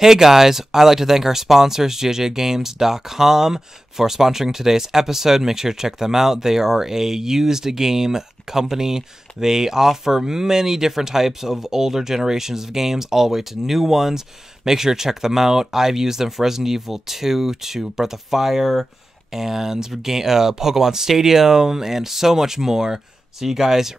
Hey guys, I'd like to thank our sponsors, JJGames.com, for sponsoring today's episode. Make sure to check them out. They are a used game company. They offer many different types of older generations of games, all the way to new ones. Make sure to check them out. I've used them for Resident Evil 2 to Breath of Fire and uh, Pokemon Stadium and so much more. So you guys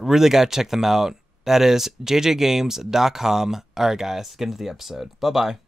really got to check them out. That is jjgames.com. All right, guys, get into the episode. Bye bye.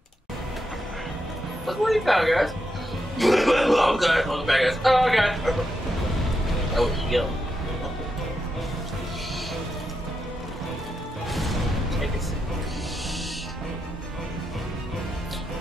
Look what you found, guys. oh god, welcome back, guys. Oh god. Oh, you go. Take.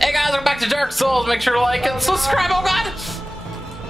Hey guys, we're back to Dark Souls. Make sure to like and subscribe. Oh god!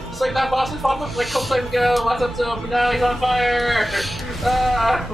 It's like that boss is popped up like a couple times ago, last episode, but now he's on fire. Ah.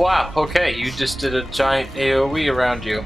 Wow. Okay, you just did a giant AoE around you.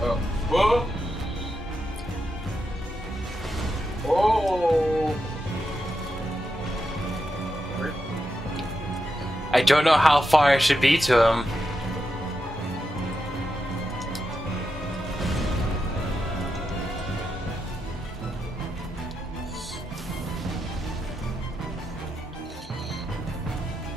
Oh. Whoa. Oh. I don't know how far I should be to him.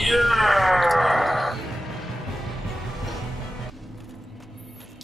Yeah.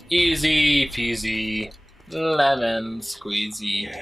Easy peasy. Lemon squeezy.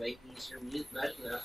Make easier mute. Imagine that.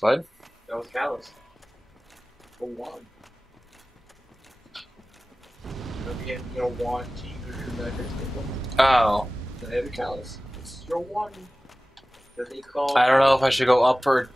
What? That was callous. For one. Maybe you oh. don't want to use your measures. Oh. They have a callus. This your one. That they call. I don't know if I should go up or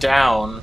down.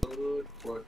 Good work.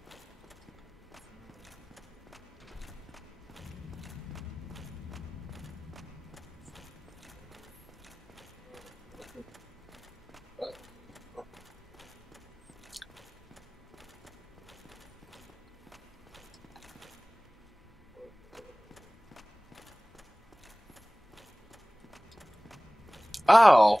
Oh.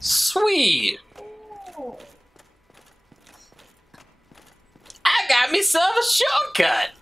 Sweet. I got myself a shortcut.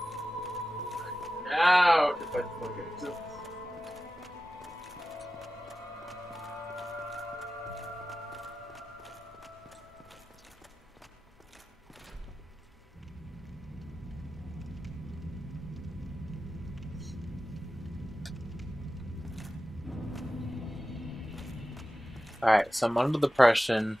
Alright, so I'm under the impression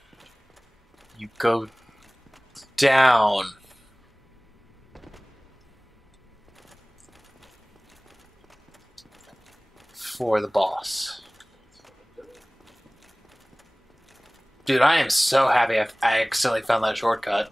you go down. For the boss. Dude, I am so happy I, I accidentally found that shortcut.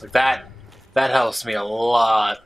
Like that, that helps me a lot.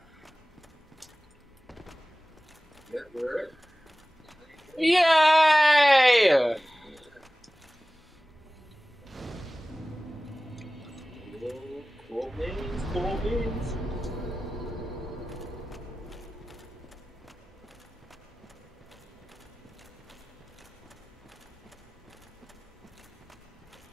Yeah. Yay! Beans, cool beans.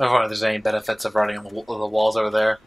I wonder if there's any benefits of running on the, the walls over there.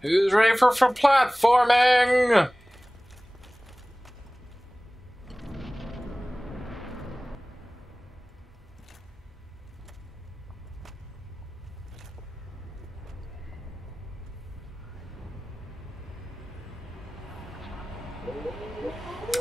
Who's ready for, for platforming?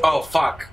Oh fuck.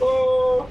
Oh.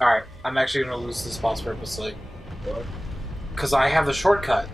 Alright, I'm actually gonna lose this boss purposely. What? Because I have the shortcut.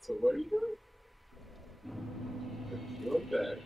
Wait, so what are you doing? You're back.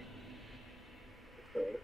Okay.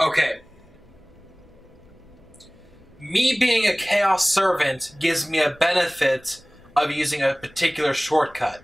Okay. Me being a Chaos Servant gives me a benefit of using a particular shortcut.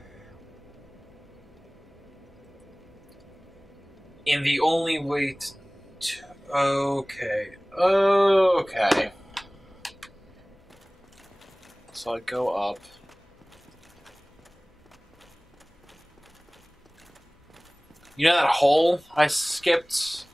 And the only way to. Okay. Okay. So I go up. You know that hole I skipped?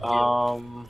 Um.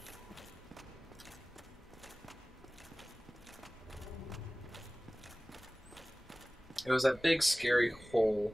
It was that big scary hole.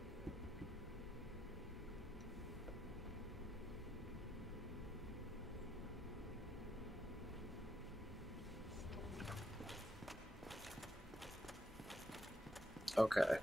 Okay.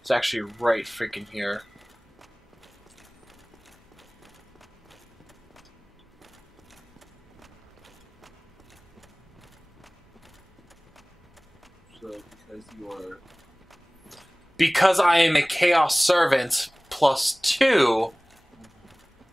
It's actually right freaking here. So because you are because I am a Chaos Servant plus two,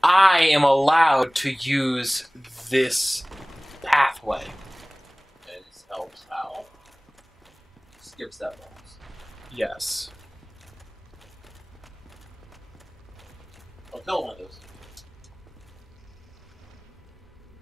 I am allowed to use this pathway. and this helps how skips that box. Yes. I'll kill one of those.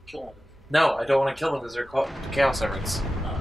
Kill one of those. No, I don't want to kill them because they're Chaos Servants. Uh,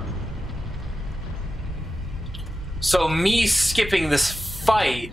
So me skipping this fight,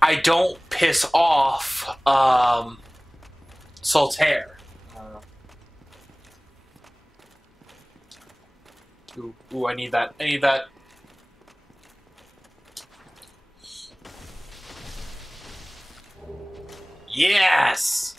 I don't piss off um, Solaire. uh, Ooh, ooh, I need that. I need that. Yes!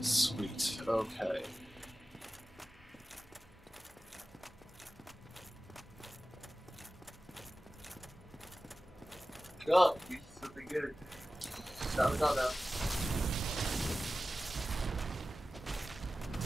Sweet. Okay. go. You did something good. Stop, stop now.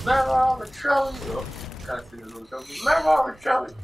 Remember all the trouble? Oh, trying to sing a little. Remember all the trouble?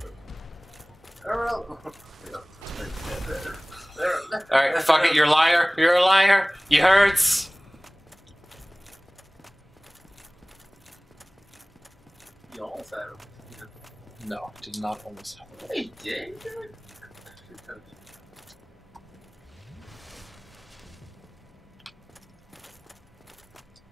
Remember all Yeah. Alright, fuck it, you're a liar. You're a liar. You hurts. You almost had him. No, did not almost have it. Hey, Jay.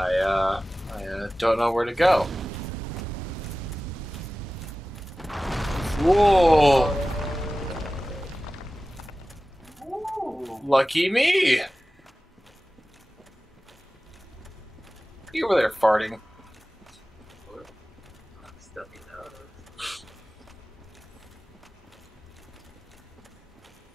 I, uh, I uh, don't know where to go. Whoa! Lucky me! You were there farting.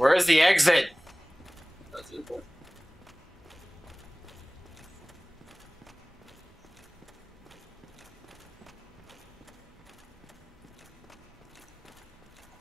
Where is the exit?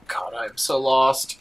God, I'm so lost.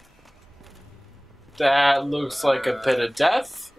That looks like a pit of death.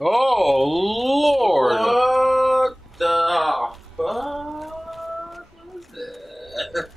Oh, Lord! What the fuck was that?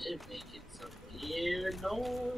It making some all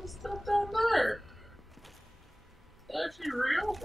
the stuff down there. Is that actually real?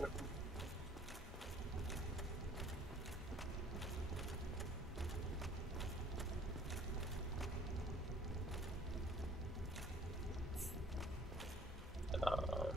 Um,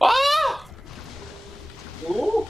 Ah! Ooh.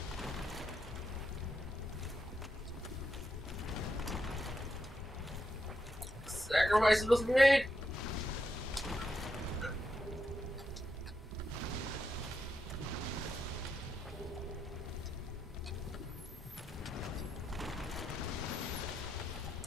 Sacrifices must be made.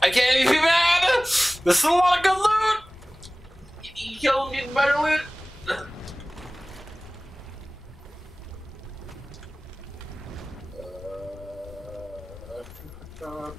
I can't even be mad! This is a lot of good loot! You kill him, get better loot. Uh,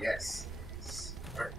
yes. Alright.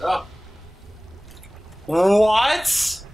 Oh, What?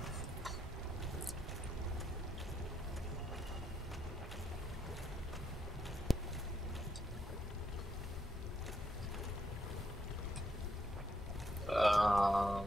Um.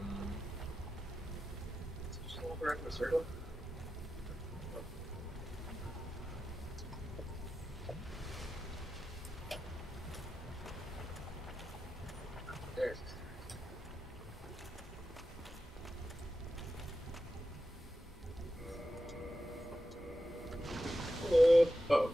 just walk around in a circle. There's. Uh, oh.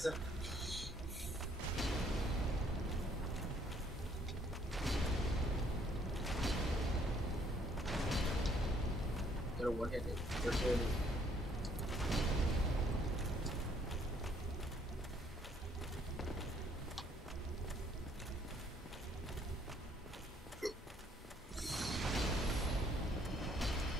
One-handed. One-handed.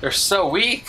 They're so weak.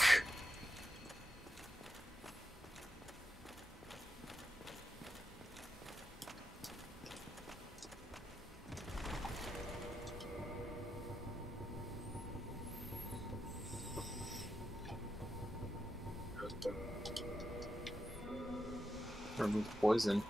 Poison.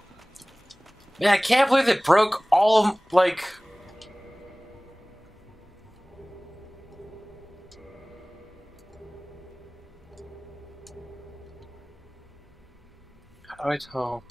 Man, I can't believe it broke all of like. How do I tell?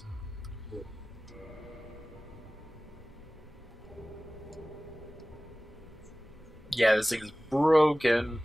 Yeah, this thing's broken.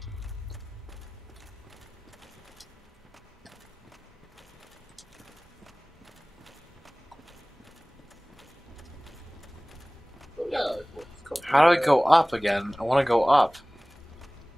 Oh, yeah, it's called- How do I go up again? I want to go up.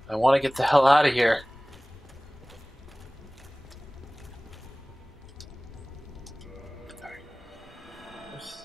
I want to get the hell out of here.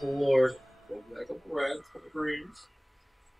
Oh, Lord. Go back up reds, couple greens.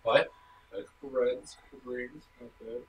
What? Back up reds, couple greens. Okay.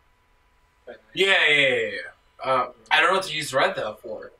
Yeah, yeah, yeah. yeah. Uh, I don't know what to use red though for.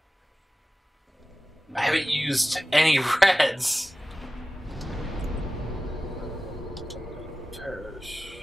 I haven't used any reds. Perish.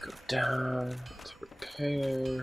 Go down to repair.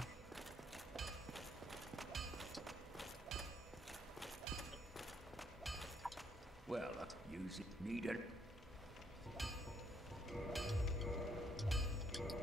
Well, use it needed.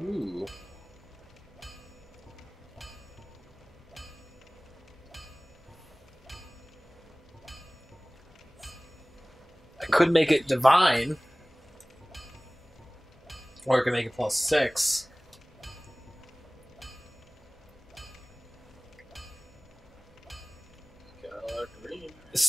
Ooh. I could make it divine. Or I could make it plus six.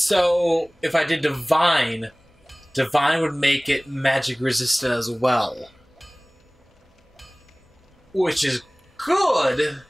So if I did divine, divine would make it magic resistant as well. Which is good.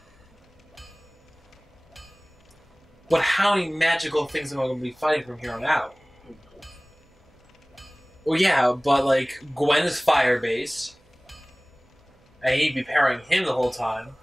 But how many magical things am I going to be fighting from here on out? Well, yeah, but like Gwyn is fire based. I need to be parrying him the whole time.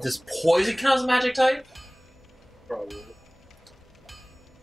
Does poison count as magic type? Probably.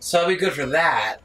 So I'll be good for that.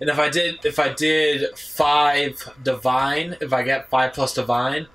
And if I did, if I did five divine, if I get five plus divine,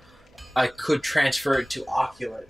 I could transfer it to occult,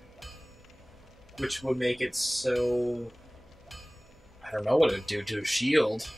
which would make it so. I don't know what it would do to a shield.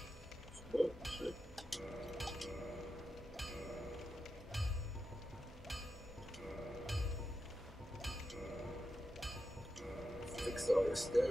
Stuff.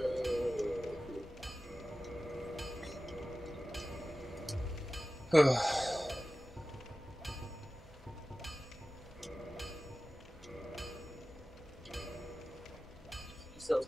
He sells.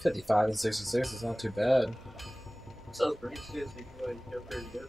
Fifty-five and sixty-six is not too bad. Sells greens too, so you can go ahead and go pretty good.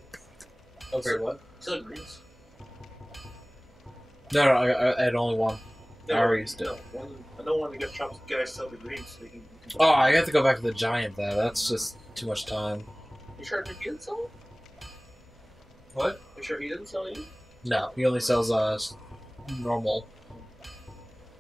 Okay, what? He greens. No, no, I, I, I had only one. I already used it. No, one, I don't want to get chops guys sell the greens so they can. Oh, I have to go back to the giant. There, that's just too much time. You sure he didn't sell? What? You sure he didn't sell you? No, he only sells uh normal.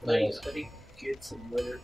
Nice. But he gets some later.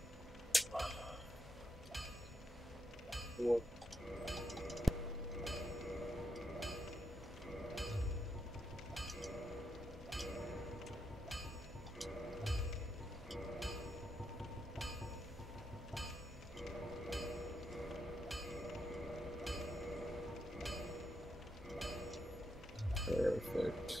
Perfect.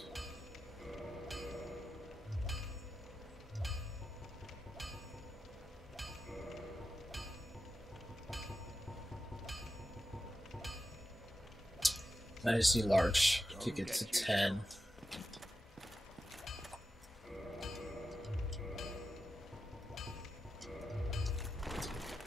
I just need large to get to ten.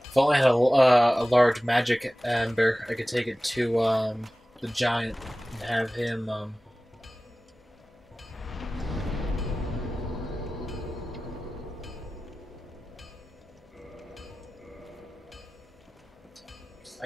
If only I had a, uh, a large magic ember, I could take it to um, the giant and have him. Um,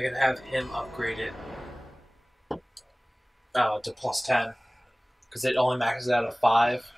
I could have him upgrade it uh, to plus 10 because it only maxes out at 5.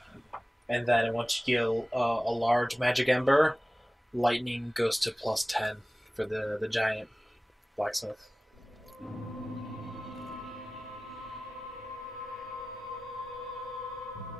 And then once you get uh, a large magic ember, lightning goes to plus 10 for the, the giant blacksmith.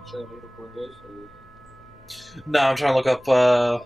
trying to look up what it is, or- No, I'm trying to look up uh,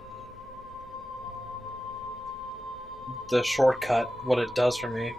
the shortcut, what it does for me.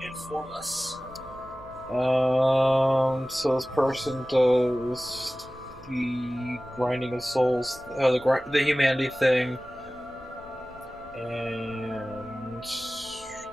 Inform us. Um, so this person does the grinding of souls, uh, the the humanity thing, and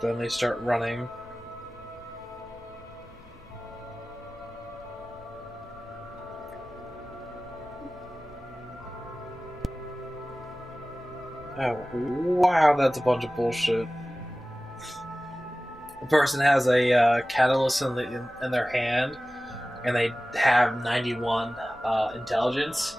then they start running. Oh wow, that's a bunch of bullshit. The person has a uh, catalyst in, the, in, in their hand, and they have 91 uh, intelligence.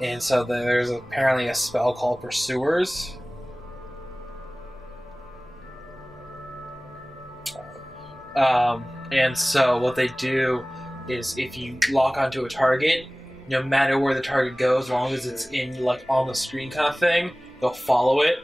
And so there's apparently a spell called Pursuers. Um, and so what they do is if you lock onto a target, no matter where the target goes, as long as it's in like on the screen kind of thing, they'll follow it.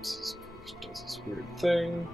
This is, does this weird thing.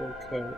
Shortcut.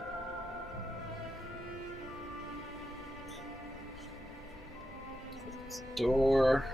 Door.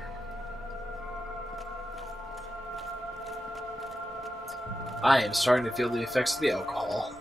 I am starting to feel the effects of the alcohol.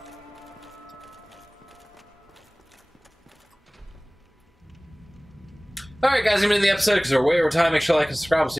Alright, guys, I'm in the episode because we're way over time. Make sure to like and subscribe.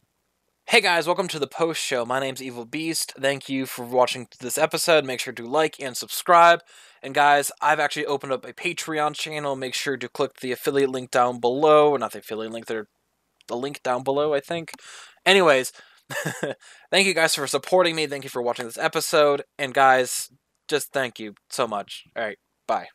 Hey guys, welcome to the post show. My name's Evil Beast. Thank you for watching this episode. Make sure to like and subscribe. And guys, I've actually opened up a Patreon channel. Make sure to click the affiliate link down below. Not the affiliate link, there the link down below, I think. Anyways, thank you guys for supporting me. Thank you for watching this episode. And guys, just thank you so much. All right, bye.